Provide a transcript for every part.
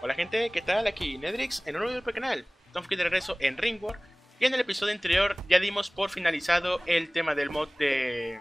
Hola gente, ¿qué tal? Aquí Nedrix en un nuevo canal. Estamos aquí de regreso en Ringworld. Y en el episodio anterior ya dimos por finalizado el tema del mod de...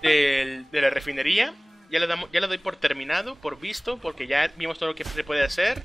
de la refinería. Ya lo, damos, ya lo doy por terminado, por visto, porque ya vimos todo lo que se puede hacer.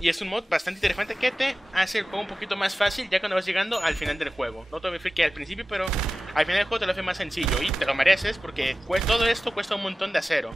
Y es un mod bastante interesante que te hace el juego un poquito más fácil ya cuando vas llegando al final del juego. No te voy a decir que al principio, pero al final del juego te lo hace más sencillo y te lo mereces porque todo esto cuesta un montón de acero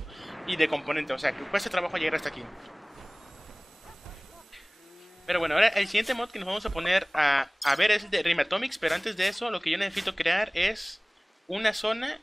y de componentes. O sea, que cuesta trabajo llegar hasta aquí. Pero bueno, ahora el siguiente mod que nos vamos a poner a, a ver es el de Rimatomics. Pero antes de eso, lo que yo necesito crear es una zona.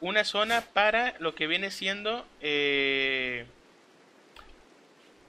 Una zona para lo que viene siendo... Eh,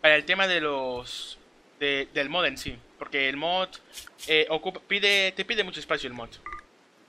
para el tema de los del mod en sí. Porque el mod eh, ocupa, pide, te pide mucho espacio el mod.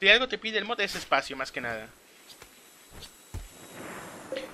Si algo te pide el mod es espacio más que nada.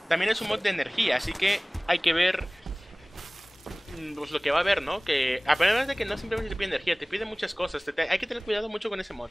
También es un mod de energía, así que hay que ver mm, pues, lo que va a haber, ¿no? Que a de que no simplemente te pide energía, te pide muchas cosas. hay que tener cuidado mucho con ese mod.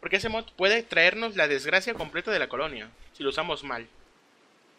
Porque ese mod puede traernos la desgracia completa de la colonia, si lo usamos mal.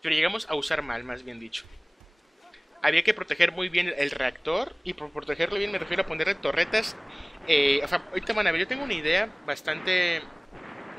Si lo llegamos a usar mal, más bien dicho había que proteger muy bien el reactor. Y por protegerlo bien me refiero a ponerle torretas. Eh, o sea, ahorita van a ver, yo tengo una idea bastante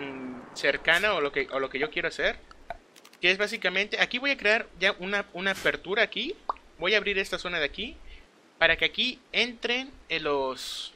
mm, cercana o lo, que, o lo que yo quiero hacer. Que es básicamente, aquí voy a crear ya una, una apertura aquí. Voy a abrir esta zona de aquí. Para que aquí entren los...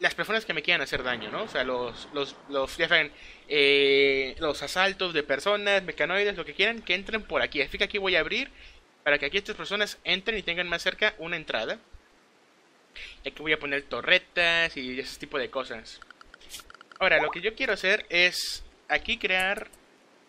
Las personas que me quieran hacer daño, ¿no? O sea, los, los, los, ya saben, eh, los asaltos de personas, mecanoides, lo que quieran, que entren por aquí. Así que aquí voy a abrir para que aquí estas personas entren y tengan más cerca una entrada. Y aquí voy a poner torretas y ese tipo de cosas. Ahora, lo que yo quiero hacer es aquí crear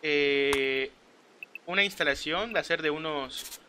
eh, una instalación. Va a ser de unos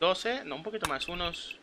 12, no, un poquito más, unos...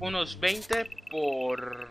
Unos 20 por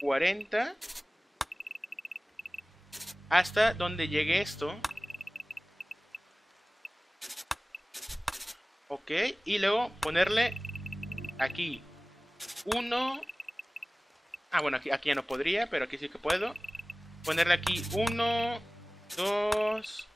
40. Hasta donde llegue esto. Ok, y luego ponerle aquí uno. Ah, bueno, aquí, aquí ya no podría, pero aquí sí que puedo. Ponerle aquí uno, dos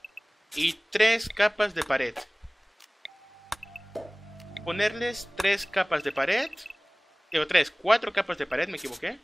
y tres capas de pared. Ponerles tres capas de pared. Digo, tres, cuatro capas de pared, me equivoqué.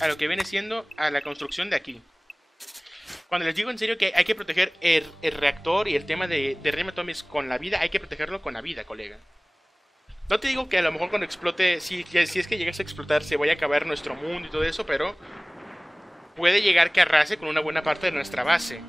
A lo que viene siendo a la construcción de aquí. Cuando les digo en serio que hay que proteger el, reactor y el tema de, de con la vida, hay que protegerlo con la vida, colega. No te digo que a lo mejor cuando explote, si, si es que llegas a explotar, se vaya a acabar nuestro mundo y todo eso, pero puede llegar que arrase con una buena parte de nuestra base.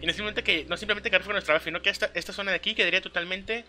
Y no simplemente que, no simplemente que arrase con nuestra base, sino que esta, esta zona de aquí quedaría totalmente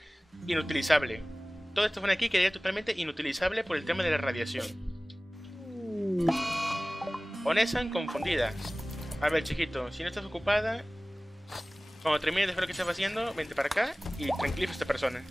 inutilizable. Toda esta zona de aquí quedaría totalmente inutilizable por el tema de la radiación. Onesan confundida. A ver, chiquito, si no estás ocupada, cuando termines de ver lo que estás haciendo, vente para acá y tranquiliza a esta persona.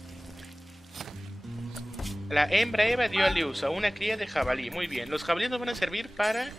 La hembra Eva dio a luz a una cría de jabalí. Muy bien, los jabalíes nos van a servir para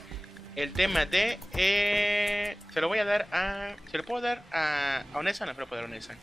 el tema de... Eh, se lo voy a dar a... ¿Se lo puedo dar a, a Onesan? No, se lo puedo dar a Onesan.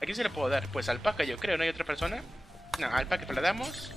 ¿A quién se lo puedo dar? Pues alpaca yo creo, ¿no hay otra persona? No, alpaca te la damos.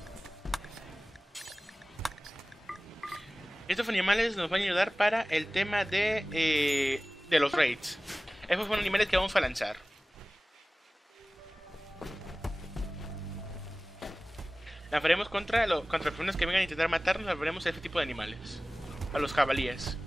Estos animales nos van a ayudar para el tema de, eh, de los raids. Estos son animales que vamos a lanzar. La faremos contra, lo, contra personas que vengan a intentar matarnos, la veremos a este tipo de animales. A los jabalíes.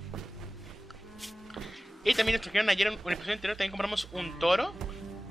Y también nos trajeron ayer un episodio anterior, también compramos un toro.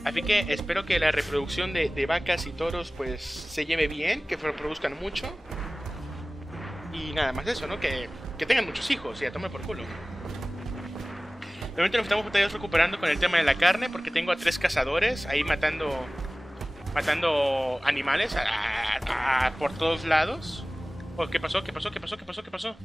Así que espero que la reproducción de, de, vacas y toros pues se lleve bien, que reproduzcan mucho. Y nada más de eso, ¿no? Que, que tengan muchos hijos y a tomar por culo. De nos estamos recuperando con el tema de la carne porque tengo a tres cazadores ahí matando matando animales por todos lados. Oh, ¿Qué pasó? ¿Qué pasó? ¿Qué pasó? ¿Qué pasó? ¿Qué pasó?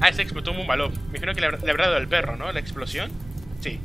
Ah, se explotó un Mumbalov. Me imagino que le, le habrá dado al perro, ¿no? La explosión. Sí.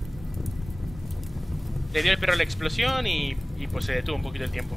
Le dio el perro la explosión y, pues se detuvo un poquito el tiempo.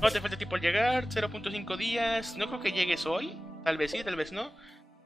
No te falta tiempo al llegar, 0.5 días. No creo que llegues hoy. Tal vez sí, tal vez no.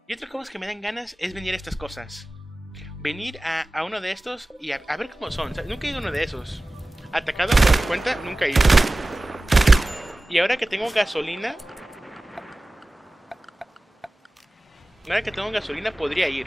Y otra cosa que me dan ganas es venir a estas cosas. Venir a, uno de estos y a, ver cómo son. nunca he ido a uno de esos. Atacado por mi cuenta, nunca he ido. Y ahora que tengo gasolina, Ahora que tengo gasolina podría ir.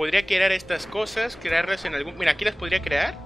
Podría crear estas cosas, crearlas en algún... Mira, aquí las podría crear.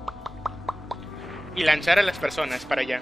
Y lanzar a las personas para allá.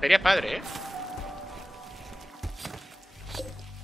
Sería padre, ¿eh?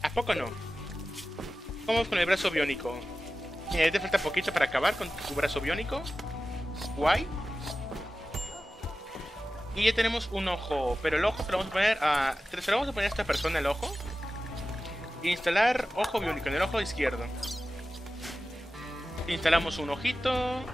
¿A poco no? Vamos con el brazo biónico. Mira, te falta poquito para acabar con tu brazo biónico. Guay. Y ya tenemos un ojo. Pero el ojo se lo vamos a poner a... Se lo vamos a poner a esta persona el ojo. Instalar ojo biónico en el ojo izquierdo. Instalamos un ojito.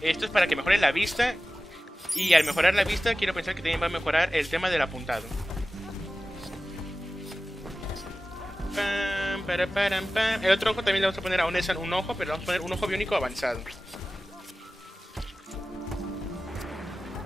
Esto es para que mejore la vista. Y al mejorar la vista, quiero pensar que también va a mejorar el tema del apuntado. El otro ojo también le vamos a poner a Onesan un ojo, pero vamos a poner un ojo biónico avanzado.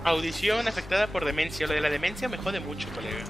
Audición afectada por demencia. Lo de la demencia me jode mucho, colega.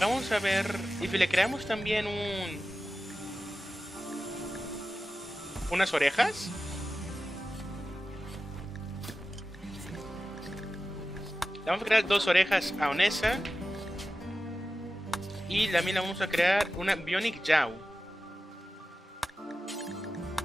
Vamos a ver... Y si le creamos también un... Unas orejas. vamos a crear dos orejas a Onesa. Y también le vamos a crear una Bionic Jaw.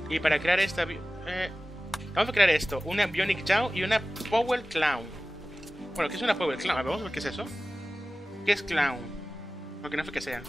Y para crear esta... Eh, vamos a crear esto. Una Bionic Jaw y una Power Clown. Bueno, ¿qué es una Power Clown? A ver, vamos a ver qué es eso. ¿Qué es Clown? Porque no fue que sea.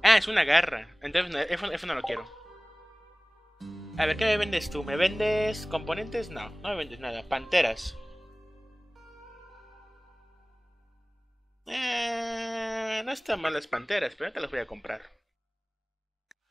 Ah, es una garra. Entonces, eso, no lo quiero. A ver, ¿qué me vendes tú? ¿Me vendes componentes? No, no me vendes nada. Panteras. Eh, no están mal las panteras, pero te las voy a comprar.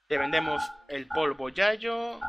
Te vendemos el polvo yayo.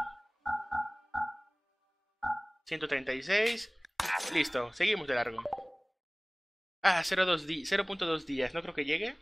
136. Listo, seguimos de largo. Ah, 0.2 días. No creo que llegue.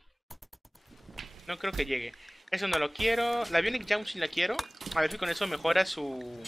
No creo que llegue. Eso no lo quiero. La Bionic Jump sí la quiero. A ver si con eso mejora su...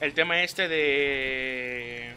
El tema este de...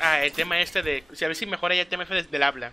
Ah, el tema este de... a ver si mejora ya el tema este del habla.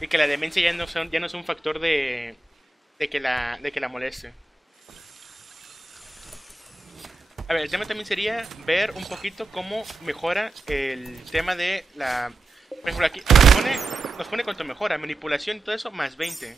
Y que la demencia ya no, son, ya no es un factor de... De que la, de que la moleste. A ver, el tema también sería ver un poquito cómo mejora el tema de la... Por ejemplo, aquí nos pone, nos pone cuánto mejora, manipulación y todo eso, más 20.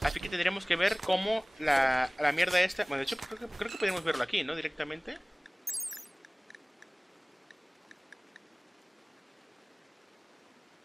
Así que tendríamos que ver cómo la, la mierda esta... Bueno, de hecho creo que, creo podríamos verlo aquí, ¿no? Directamente.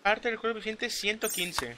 Parte del cuerpo eficiente 115.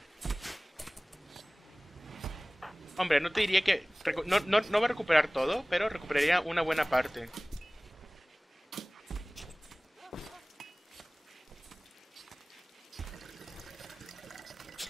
Hombre, no te diría que... No, no, va a recuperar todo, pero recuperaría una buena parte.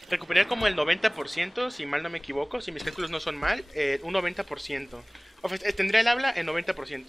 Recuperaría como el 90%, si mal no me equivoco, si mis cálculos no son mal, eh, un 90%. O sea, tendría el habla en 90%.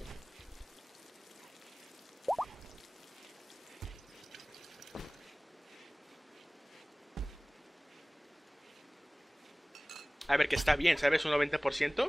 A ver, que está bien, ¿sabes? Un 90%.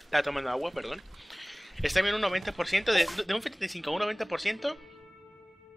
Está tomando agua, perdón. Está bien un 90%. De, un 75 a un 90%.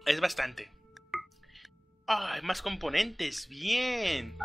Es bastante. ¡Ah! más componentes. Bien.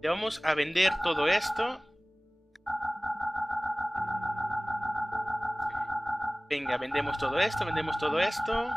Le vamos a vender todo esto. Venga, vendemos todo esto, vendemos todo esto.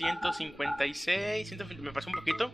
156. me pasó un poquito.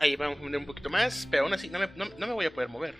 Ahí vamos a poner un poquito más. Pero aún así no me, no, me voy a poder mover.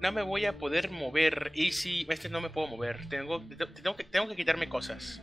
No me voy a poder mover. Y si... Este no me puedo mover. Tengo, tengo, que, tengo que quitarme cosas.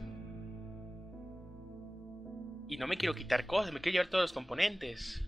Y no me quiero quitar cosas. Me quiero llevar todos los componentes.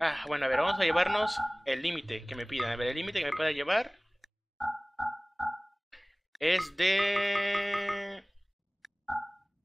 Ah, bueno, a ver, vamos a llevarnos el límite que me pidan. A ver, el límite que me pueda llevar es de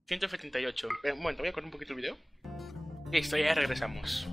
178. Eh, un momento, voy a correr un poquito el video. Listo, ya regresamos.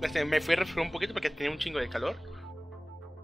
Este, me fui a refrescar un poquito porque tenía un chingo de calor.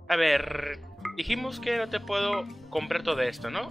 A ver, dijimos que no te puedo comprar todo esto, ¿no?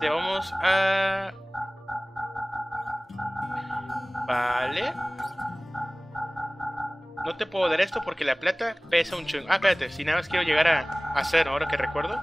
Te vamos a... Vale. No te puedo dar esto porque la plata pesa un chingo. Ah, espérate, si nada más quiero llegar a, a cero, ahora que recuerdo.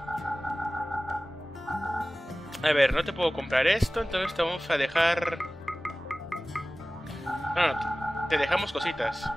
A ver, no te puedo comprar esto, entonces te vamos a dejar... No, no, te dejamos cositas.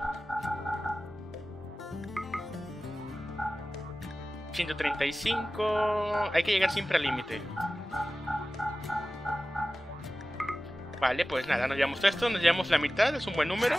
135... Hay que llegar siempre al límite. Vale, pues nada, nos llevamos esto, nos llevamos la mitad, es un buen número.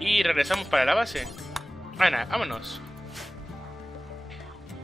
Y regresamos para la base. Bueno, vámonos.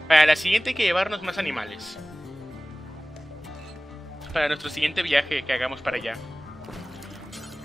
Para la siguiente hay que llevarnos más animales. Para nuestro siguiente viaje que hagamos para allá.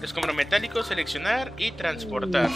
Escombro metálico, seleccionar y transportar.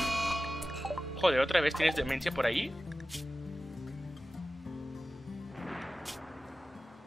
Joder, ¿otra vez tienes demencia por ahí?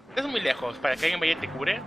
Estás muy lejos para que alguien vaya y te cure.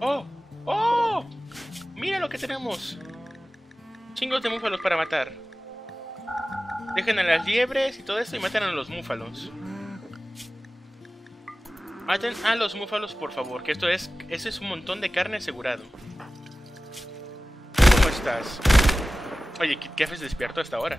¡Oh! ¡Oh! ¡Mira lo que tenemos! Chingos de múfalos para matar. Dejen a las liebres y todo eso y matan a los múfalos. Maten a los múfalos, por favor, que esto es... Ese es un montón de carne asegurado. ¿Cómo estás? Oye, ¿qué, haces despierto hasta ahora?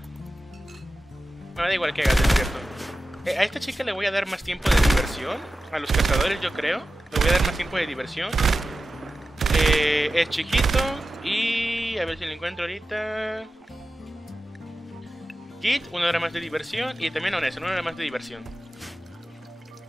Me da igual que hagas despierto. Eh, a esta chica le voy a dar más tiempo de diversión. A los cazadores, yo creo. Le voy a dar más tiempo de diversión. Es chiquito. Y a ver si lo encuentro ahorita. Kit, una hora más de diversión. Y también Onesa, una hora más de diversión.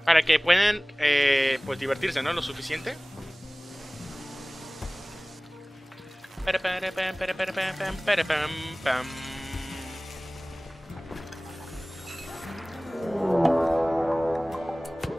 Para que puedan eh, pues divertirse, ¿no? Lo suficiente.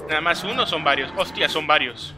Nada más uno son varios. Hostia, son varios.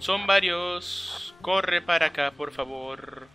Son varios. Corre para acá, por favor.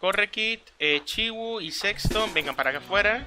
Corre Kit, eh, Chiwu y Sexton vengan para acá afuera.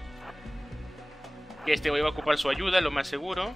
Que este voy a ocupar su ayuda, lo más seguro.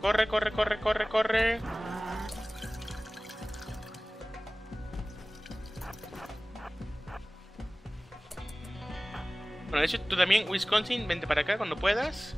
Corre, corre, corre, corre, corre. Bueno, de hecho, tú también, Wisconsin, vente para acá cuando puedas.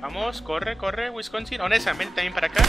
Vamos, corre, corre, Wisconsin. Onesa, vente también para acá.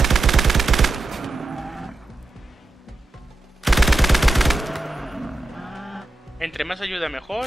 Entre más ayuda, mejor.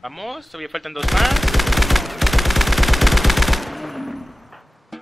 Vamos, todavía faltan dos más.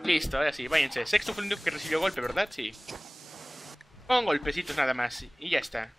Listo, ahora sí, váyanse. Sexto fue el único que recibió golpe, ¿verdad? Sí. Con golpecitos nada más. Y ya está.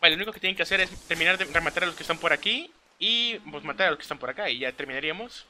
Vale, lo único que tienen que hacer es terminar de rematar a los que están por aquí. Y pues matar a los que están por acá. Y ya terminaríamos.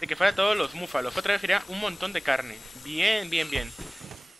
De que fuera todos los múfalos. Otra vez sería un montón de carne. Bien, bien, bien.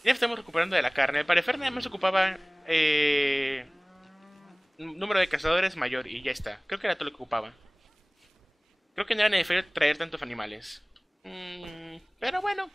Ya estamos recuperando de la carne. Al parecer nada más ocupaba... Eh, número de cazadores mayor. Y ya está. Creo que era todo lo que ocupaba. Creo que no era necesario traer tantos animales. Mm, pero bueno,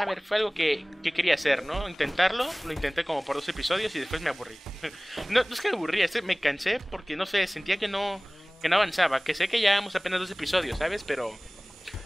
a ver, fue algo que, quería hacer, ¿no? Intentarlo, lo intenté como por dos episodios y después me aburrí. no, es que me aburrí, este me cansé porque no sé, sentía que no, que no avanzaba, que sé que ya llevamos apenas dos episodios, ¿sabes? Pero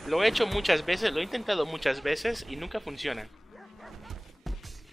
lo he hecho muchas veces, lo he intentado muchas veces y nunca funciona.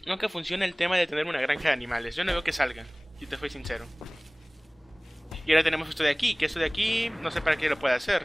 Nunca funciona el tema de tener una granja de animales, yo no veo que salga, si te soy sincero. Y ahora tenemos esto de aquí, que esto de aquí no sé para qué lo puede hacer.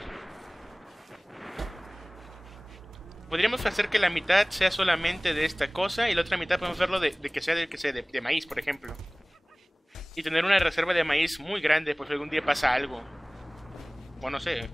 Podríamos hacer que la mitad sea solamente de esta cosa y la otra mitad podemos verlo de, que sea de, que sea de, maíz, por ejemplo. Y tener una reserva de maíz muy grande si algún día pasa algo. O no sé.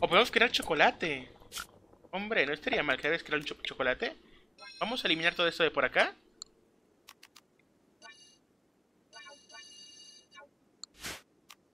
O podemos crear chocolate. Hombre, no estaría mal que crear un chocolate. Vamos a eliminar todo esto de por acá.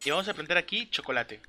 Y vamos a plantar aquí chocolate.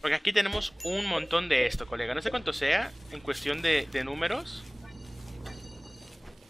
Porque aquí tenemos un montón de esto, colega. No sé cuánto sea en cuestión de, números.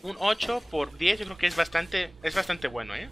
Un 8 por 10 yo creo que es bastante, es bastante bueno, ¿eh?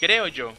Creo yo.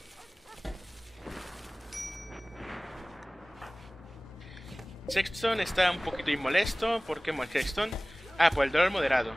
Sexton está un poquito inmolesto. ¿Por qué Sexton? Ah, por el dolor moderado.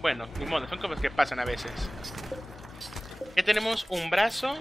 Bueno, ni modo, son cosas que pasan a veces. Ya tenemos un brazo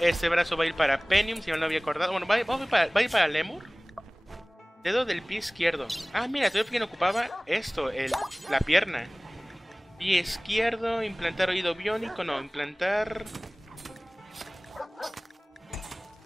este brazo va a ir para Penium, si no lo había acordado. Bueno, va, a, ir para, Lemur. Dedo del pie izquierdo. Ah, mira, todavía que ocupaba esto, el, la pierna. Pie izquierdo, implantar oído biónico, no, implantar...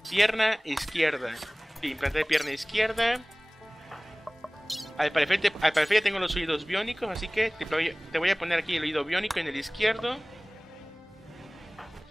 Pierna izquierda. Sí, implantar pierna izquierda. Al parecer, al parecer ya tengo los oídos biónicos, así que te te voy a poner aquí el oído biónico en el izquierdo.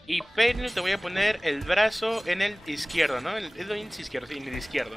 Y Peino te voy a poner el brazo en el izquierdo, ¿no? El dedo izquierdo, sí, en el izquierdo.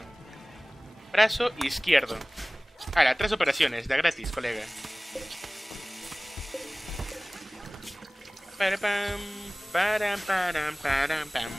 Brazo izquierdo. Ahora, tres operaciones, da gratis, colega. Para pam, para para para pam.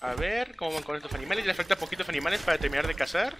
A ver, ¿cómo van con estos animales? Ya le falta poquitos animales para terminar de cazar.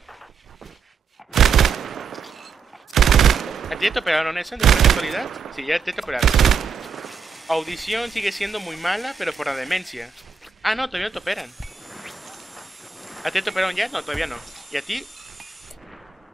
¿A ti te operaron eso de casualidad? Sí, ya te operaron. Audición sigue siendo muy mala, pero por la demencia. Ah, no, todavía no te operan. ¿A ti te operaron ya? No, todavía no. ¿Y a ti?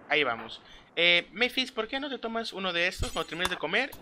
Ahí vamos. Eh, Mephis, ¿por qué no te tomas uno de estos cuando termines de comer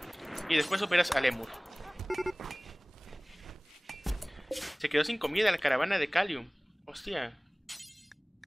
y después operas a Lemur? Se quedó sin comida la caravana de Calium. Hostia.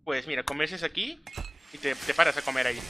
Pues mira, comerces aquí y te paras a comer ahí.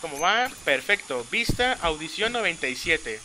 ¿Cómo va? Perfecto. Vista, audición 97.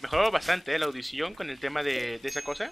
Mejoró bastante ¿eh? la audición con el tema de, esa cosa.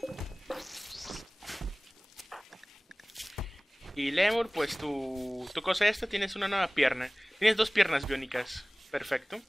Y Lemur, pues tu, tu cosa esta tienes una nueva pierna. Tienes dos piernas biónicas. Perfecto.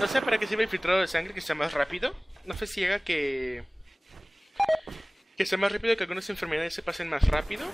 No sé para qué sirve el filtrado de sangre que sea más rápido. No sé si haga que... Que sea más rápido que algunas enfermedades se pasen más rápido.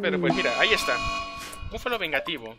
Pero pues mira, ahí está. Búfalo vengativo.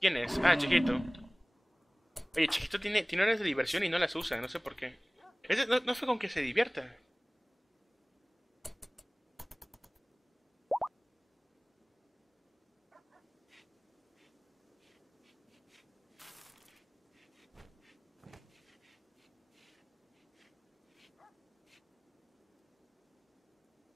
¿Quién es? Ah, chiquito. Oye, chiquito tiene, tiene horas de diversión y no las usa, no sé por qué. no, no fue con que se divierta.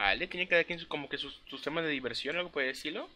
Vale, tiene cada quien como que sus, temas de diversión, algo puede decirlo.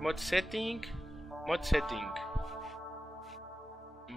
Mod setting, mod setting.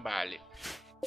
Vale.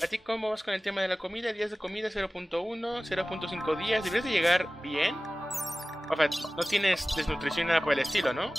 ¿A ti cómo vas con el tema de la comida? Días de comida 0.1, 0.5 días. Deberías de llegar bien. O sea, no tienes desnutrición nada por el estilo, ¿no?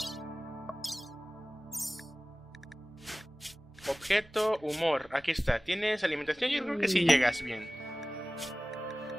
Objeto, humor. Aquí está. ¿Tienes alimentación? Yo creo que sí llegas bien.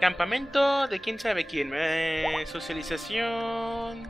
Campamento de quién sabe quién. Eh, socialización.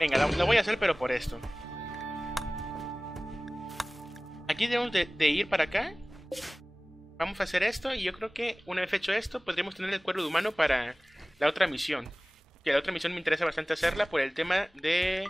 Venga, lo, voy a hacer, pero por esto. Aquí debemos de, ir para acá. Vamos a hacer esto y yo creo que una vez hecho esto podremos tener el cuerpo de humano para la otra misión. Que la otra misión me interesa bastante hacerla por el tema de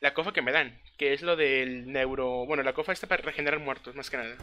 la cofa que me dan. Que es lo del neuro... Bueno, la cofa está para regenerar muertos, más que nada.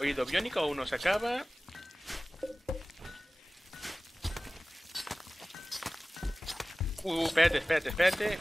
Oído biónico, uno se acaba. Uh, espérate, espérate, espérate.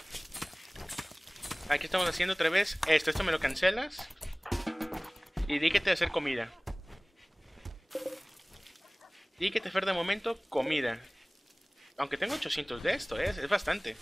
Aquí estamos haciendo otra vez esto. Esto me lo cancelas. Y di que te hacer comida. Di que te oferta de momento comida. Aunque tengo 800 de esto, ¿eh? es bastante.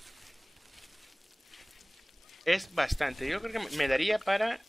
Es bastante. Yo creo que me daría para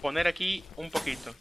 poner aquí un poquito.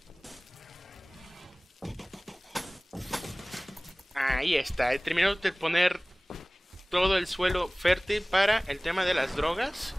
Ahí está, he terminado de poner todo el suelo fértil para el tema de las drogas.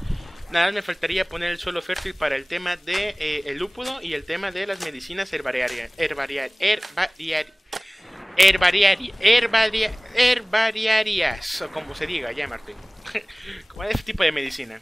Nada, me faltaría poner el suelo fértil para el tema de eh, lúpulo y el tema de las medicinas herbariarias. Herbariar, herbariar, herbariar, herbariarias, o como se diga, ya Martín. como ese tipo de medicina.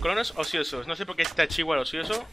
Colonos ociosos. No sé por qué está Chihuahua ocioso.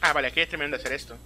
Ah, vale, aquí es tremendo hacer esto.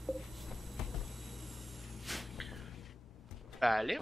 Vale.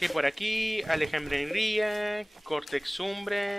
Y por aquí, Alejandría, Cortex Umbre...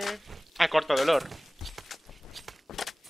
Ah, Corta Dolor.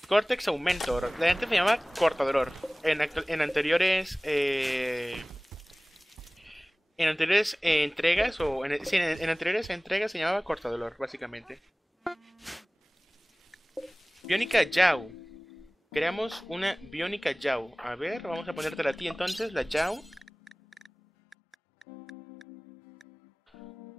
Cortex Aumento. La gente se llama Corta Dolor. En, en anteriores... Eh en anteriores eh, entregas, o en, sí, en, anteriores entregas se llamaba corta dolor, básicamente. Biónica Yao. Creamos una Biónica Yao. A ver, vamos a ponértela a ti entonces, la Yao.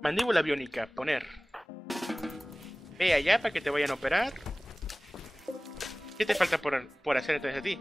Mandíbula biónica, poner. Ve allá para que te vayan a operar. ¿Qué te falta por, por hacer entonces a ti?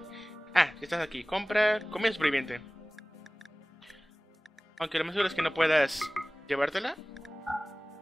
Ah, estás aquí. Compra comida superviviente. Aunque lo más seguro es que no puedas llevártela.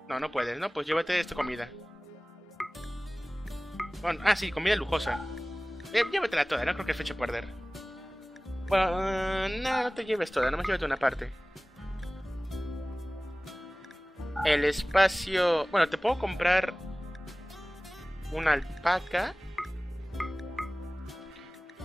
No, no puedes, ¿no? Pues llévate esta comida. Bueno, ah, sí, comida lujosa. Eh, llévatela toda, no creo que feche perder. Bueno, no, no te lleves toda, nomás llévate una parte. El espacio... Bueno, te puedo comprar una alpaca.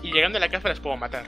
Y llegando a la casa las puedo matar.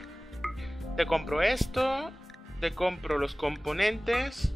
Te compro esto. Te compro los componentes.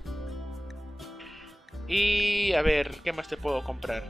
Y a ver, ¿qué más te puedo comprar?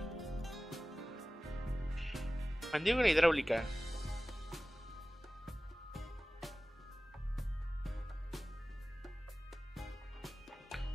Mandíbula hidráulica.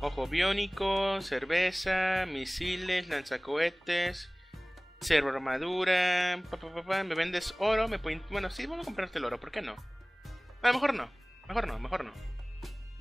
Ojo biónico, cerveza, misiles, lanzacohetes, servo armadura. me vendes oro, me puedo... Bueno, sí, vamos a comprarte el oro, ¿por qué no? A lo mejor no, mejor no, mejor no.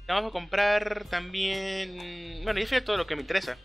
Vamos a comprar también... Bueno, eso es todo lo que me interesa.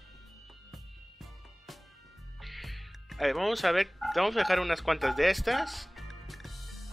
A ver, vamos a ver. Vamos a dejar unas cuantas de estas.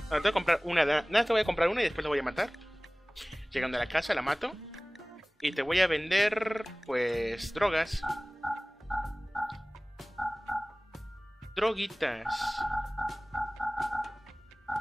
Ahora tengo que comprar una. Nada, te voy a comprar una y después la voy a matar. Llegando a la casa, la mato. Y te voy a vender, pues, drogas. Droguitas.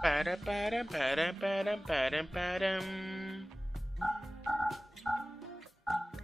Para, para, para, para, para, para.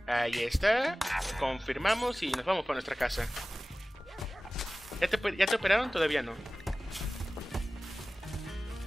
Ahí está. Confirmamos y nos vamos para nuestra casa. ¿Ya te, ¿Ya te operaron? Todavía no.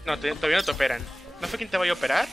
No, todavía no te operan. ¿No fue quien te vaya a operar?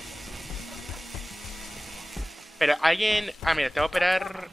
Pero alguien... Ah, mira, te va a operar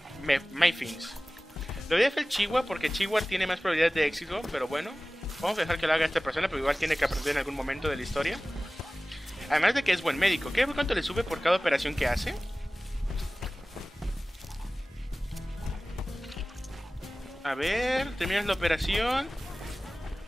Mayfins. Lo voy a hacer Chihuahua porque Chihuahua tiene más probabilidad de éxito, pero bueno. Vamos a dejar que lo haga esta persona, pero igual tiene que aprender en algún momento de la historia. Además de que es buen médico. ¿Qué cuánto le sube por cada operación que hace? A ver, terminas la operación.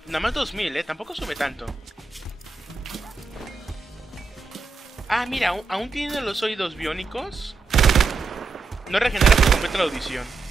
Nada más 2000, ¿eh? Tampoco sube tanto. Ah, mira, aún, aún tiene los oídos biónicos. No regenera por completo la audición.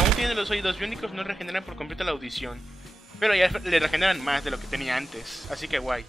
Aún tiene los oídos biónicos, no regeneran por completo la audición. Pero ya le regeneran más de lo que tenía antes. Así que guay.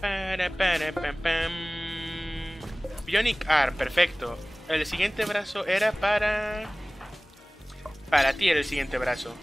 Para. Bionic R, perfecto. El siguiente brazo era para... Para ti era el siguiente brazo.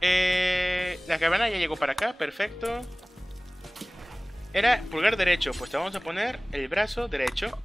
Eh, la cabana ya llegó para acá, perfecto. Era pulgar derecho, pues te vamos a poner el brazo derecho.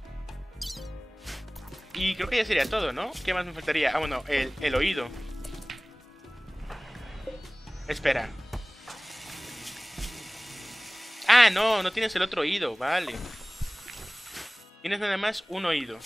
Y creo que ya sería todo, ¿no? ¿Qué más me faltaría? Ah, bueno, el, el oído. Espera. Ah, no, no tienes el otro oído, vale. Tienes nada más un oído.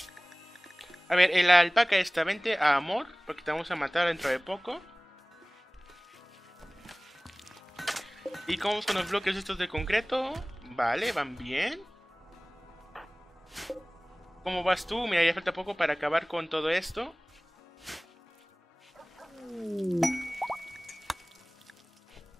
A ver, el alpaca esta, vente a amor, porque te vamos a matar dentro de poco. ¿Y cómo son los bloques estos de concreto? Vale, van bien. ¿Cómo vas tú? Mira, ya falta poco para acabar con todo esto.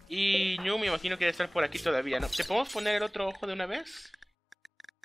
Y yo me imagino que debe estar por aquí todavía, ¿no? ¿Te podemos poner el otro ojo de una vez?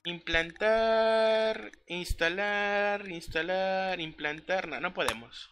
Implantar, instalar, instalar, implantar. No, no podemos.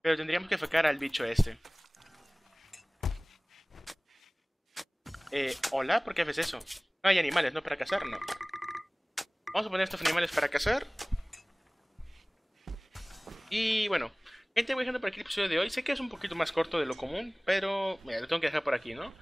Pero tendríamos que sacar al bicho este. Eh, ¿hola? ¿Por qué haces eso? No hay animales, no para cazar, no. Vamos a poner estos animales para cazar. Y bueno, gente, voy dejando por aquí el episodio de hoy. Sé que es un poquito más corto de lo común, pero mira, lo tengo que dejar por aquí, ¿no?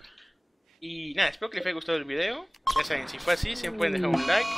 Y nada, espero que les haya gustado el video. Ya saben, si fue así, siempre pueden dejar un like.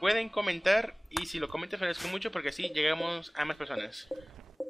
Pueden comentar y si lo comentan agradezco mucho porque así llegamos a más personas.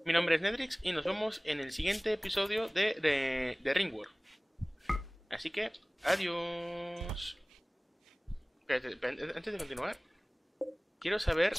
Mi nombre es Nedrix y nos vemos en el siguiente episodio de, de, de Ringworld. Así que, adiós. antes de continuar, quiero saber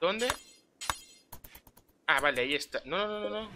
dónde... Ah, vale, ahí está. No, no, no, no.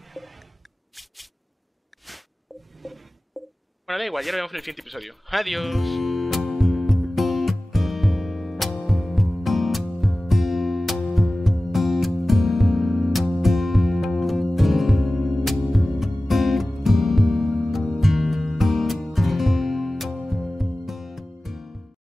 Bueno, da igual, ya lo vemos en el siguiente episodio. Adiós.